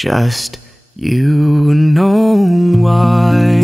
just you know why.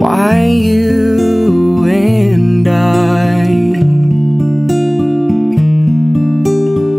Why you and I?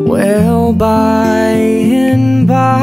Well, by and by,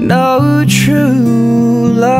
no true love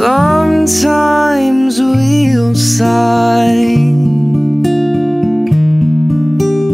Sometimes we'll sigh.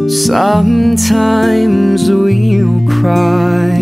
Sometimes we'll cry.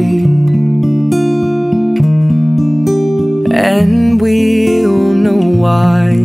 And we'll know why.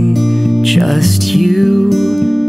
Just you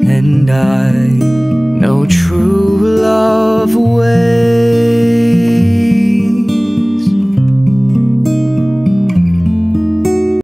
and I.